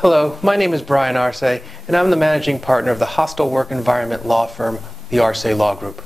Hello, my name is Bryan Arce, and I'm the managing partner of the hostile work environment law firm, the Arce Law Group.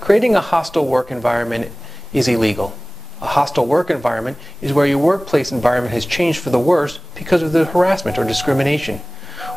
Creating a hostile work environment is illegal. A hostile work environment is where your workplace environment has changed for the worse because of the harassment or discrimination,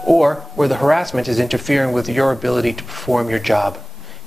or where the harassment is interfering with your ability to perform your job.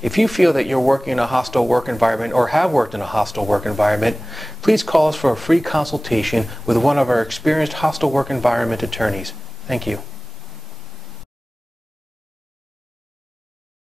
If you feel that you're working in a hostile work environment or have worked in a hostile work environment, please call us for a free consultation with one of our experienced hostile work environment attorneys. Thank you.